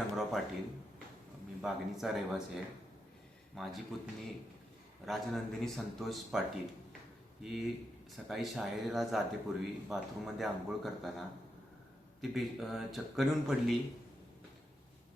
रंगराव पाटील मी बागणीचा रहिवासी आहे. माझी पुतणी राजनंदिनी संतोष पाटील. ही सकाळी शाळेला जातेपूर्वी बाथरूममध्ये आंघोळ करताना ती बे चक्कर येऊन पडली.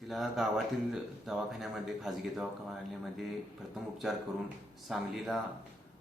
तिला गावातील दवाखान्यामध्ये खाजगी दवाखान्यामध्ये प्रथम उपचार करून सांगलीला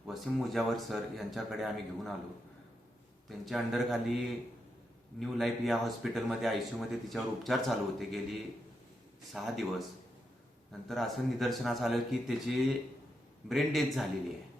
वसीम मुजावर सर यांच्याकडे आम्ही घेऊन आलो. त्यांच्या अंडरखाली न्यू लाईफ या हॉस्पिटलमध्ये आय सी यूमध्ये तिच्यावर उपचार चालू होते. गेली सहा दिवस. नंतर असं निदर्शनास आलं की त्याची ब्रेन डेथ झालेली आहे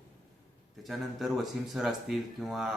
त्याच्यानंतर वसीम सर असतील किंवा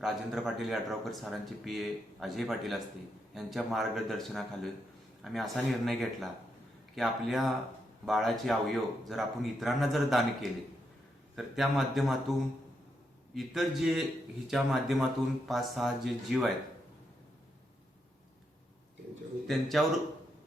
राजेंद्र पाटील याड्रावकर सरांचे पी ए अजय पाटील असतील यांच्या मार्गदर्शनाखाली आम्ही असा निर्णय घेतला की आपल्या बाळाचे अवयव जर आपण इतरांना जर दान केले तर त्या माध्यमातून इतर जे हिच्या माध्यमातून पाच सहा जे जीव आहेत त्यांच्यावर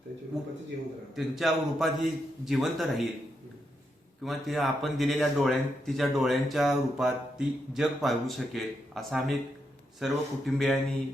त्यांच्या रूपात ही जिवंत राहील. किंवा ते आपण दिलेल्या डोळ्यां तिच्या डोळ्यांच्या रूपात ती जग पाहू शकेल असा आम्ही सर्व कुटुंबियांनी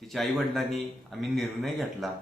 तिच्या आई वडिलांनी आम्ही निर्णय घेतला.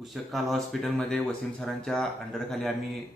उशक्काल हॉस्पिटलमध्ये वसीम सरांच्या अंडरखाली आम्ही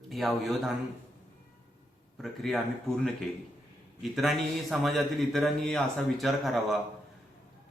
ही अवयवदान प्रक्रिया आम्ही पूर्ण केली. इतरांनी समाजातील इतरांनी असा विचार करावा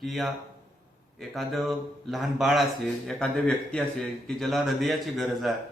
की या एखादं लहान बाळ असेल एखादं व्यक्ती असेल की ज्याला हृदयाची गरज आहे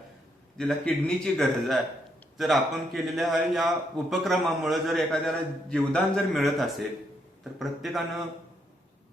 ज्याला किडनीची गरज आहे जर आपण केलेल्या या उपक्रमामुळे जर एखाद्याला जीवदान जर मिळत असेल तर प्रत्येकानं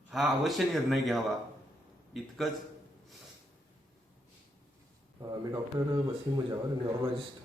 हा अवश्य निर्णय घ्यावा. इतकंच. मी डॉक्टर वसीम मुजावर न्यूरोलॉजिस्ट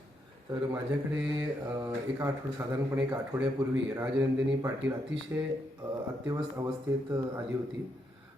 तर माझ्याकडे एक एका आठवड साधारणपणे एक आठवड्यापूर्वी राजनंदिनी पाटील अतिशय अत्यवस्थ अवस्थेत आली होती.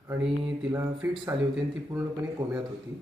आणि तिला फिट्स आली होती आणि ती पूर्णपणे कोम्यात होती.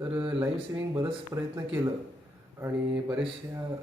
तर लाईफ सेविंग बरंच प्रयत्न केलं आणि बऱ्याचशा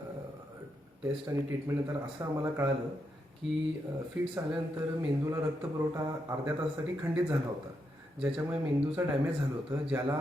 टेस्ट आणि ट्रीटमेंटनंतर असं आम्हाला कळालं की फिट्स आल्यानंतर मेंदूला रक्तपुरवठा अर्ध्या तासासाठी खंडित झाला होता. ज्याच्यामुळे मेंदूचं डॅमेज झालं होतं ज्याला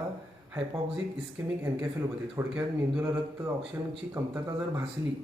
हायपॉक्झिक इस्केमिक एन्कॅफेलोपॅथी थोडक्यात मेंदूला रक्त ऑक्सिजनची कमतरता जर भासली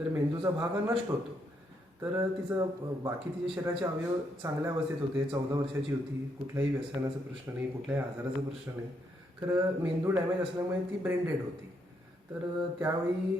तर मेंदूचा भाग हा नष्ट होतो. तर तिचं बाकी तिच्या शरीराचे अवयव चांगल्या अवस्थेत होते. चौदा वर्षाची होती. कुठल्याही व्यसनाचा प्रश्न नाही कुठल्याही आजाराचा प्रश्न नाही. खरं मेंदू डॅमेज असल्यामुळे ती ब्रेन डेड होती. तर त्यावेळी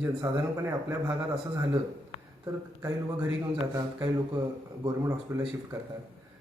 जे साधारणपणे आपल्या भागात असं झालं तर काही लोक घरी घेऊन जातात काही लोक गव्हर्नमेंट हॉस्पिटलला शिफ्ट करतात.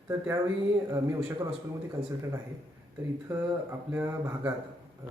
तर त्यावेळी मी उशाकर हॉस्पिटलमध्ये कन्सल्टंट आहे. तर इथं आपल्या भागात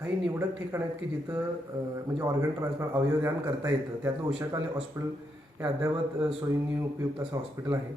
काही निवडक ठिकाण आहेत की जिथं म्हणजे ऑर्गन ट्रान्सप्लांट अवयवदान करता येतं. त्यातलं उशाकाले हॉस्पिटल हे अद्ययावत सोयींनी उपयुक्त असं हॉस्पिटल आहे.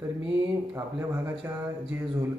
तर मी आपल्या भागाच्या जे झोल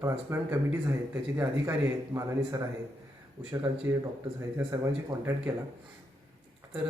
ट्रान्सप्लांट कमिटीज आहेत त्याचे जे अधिकारी आहेत मालानी सर आहेत उषकांचे डॉक्टर्स आहेत या सर्वांशी कॉन्टॅक्ट केला. तर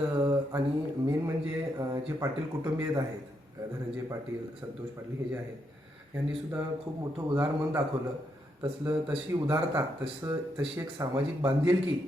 आणि मेन म्हणजे जे पाटील कुटुंबीय आहेत धनंजय पाटील संतोष पाटील हे जे आहेत यांनी सुद्धा खूप मोठं उदार मन दाखवलं. तसलं तशी उदारता तसं तशी एक सामाजिक बांधिलकी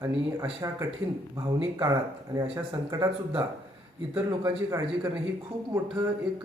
आणि अशा कठीण भावनिक काळात आणि अशा संकटातसुद्धा इतर लोकांची काळजी करणे ही खूप मोठं एक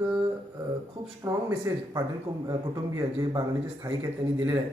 खूप स्ट्रॉंग मेसेज पाटील कुटुंबीय जे बांगण्याचे स्थायिक आहेत त्यांनी दिलेलं आहे.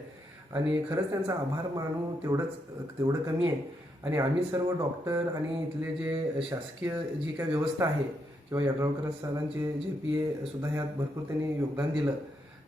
आणि खरंच त्यांचा आभार मानू तेवढंच तेवढं कमी आहे. आणि आम्ही सर्व डॉक्टर आणि इथले जे शासकीय जी काही व्यवस्था आहे किंवा यड्रावकर सरांचे जे पी ए सुद्धा ह्यात भरपूर त्यांनी योगदान दिलं.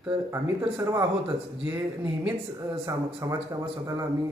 तर आम्ही तर सर्व आहोतच जे नेहमीच साम समाजकामात स्वतःला आम्ही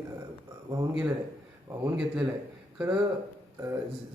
वाहून गेलेलं आहे वाहून घेतलेलं आहे. खरं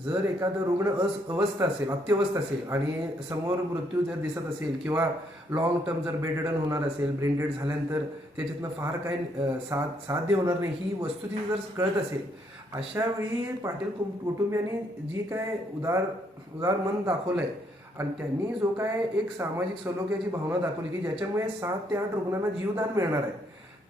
जर एखादं रुग्ण अस अवस्थ असेल अत्यवस्थ असेल आणि समोर मृत्यू जर दिसत असेल किंवा लॉंग टर्म जर बेडडन होणार असेल ब्रेंडेड झाल्यानंतर त्याच्यातनं फार काही सा साध्य होणार नाही ही वस्तुस्थिती जर कळत असेल अशा वेळी पाटील कुं- कुटुंबियांनी जी काय उदार उदार मन दाखवलंय आणि त्यांनी जो काय एक सामाजिक सलोख्याची भावना दाखवली की ज्याच्यामुळे सात ते आठ रुग्णांना जीवदान मिळणार आहे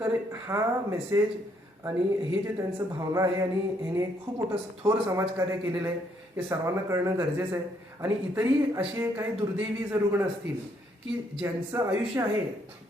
तर हा मेसेज आणि हे जे त्यांचं भावना आहे आणि ह्याने खूप मोठं थोर समाजकार्य केलेलं आहे हे सर्वांना कळणं गरजेचं आहे. आणि इतरही असे काही दुर्दैवी जर रुग्ण असतील की ज्यांचं आयुष्य आहे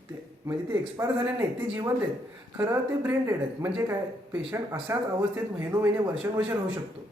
ते म्हणजे ते एक्सपायर झाले नाही ते जिवंत आहेत खरं ते ब्रेन डेड आहेत. म्हणजे काय पेशंट अशाच अवस्थेत महिनो महिने वर्षानुवर्ष राहू शकतो.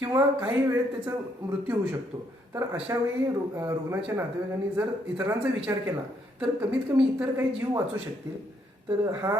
किंवा काही वेळेत त्याचा मृत्यू होऊ शकतो. तर अशा वेळी रु रुग्णाच्या नातेवाईकांनी जर इतरांचा विचार केला तर कमीत कमी इतर काही जीव वाचू शकतील. तर हा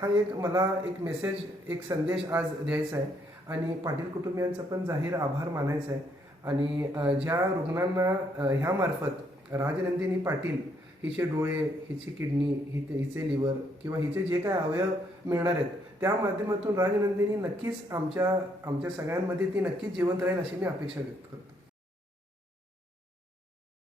हा एक मला एक मेसेज एक संदेश आज द्यायचा आहे. आणि पाटील कुटुंबियांचा पण जाहीर आभार मानायचा आहे. आणि ज्या रुग्णांना ह्यामार्फत राजनंदिनी पाटील हिचे डोळे हिची किडनी हि हिचे लिव्हर किंवा हिचे जे काय अवयव मिळणार आहेत त्या माध्यमातून राजनंदिनी नक्कीच आमच्या आमच्या सगळ्यांमध्ये ती नक्कीच जिवंत राहील अशी मी अपेक्षा व्यक्त करतो.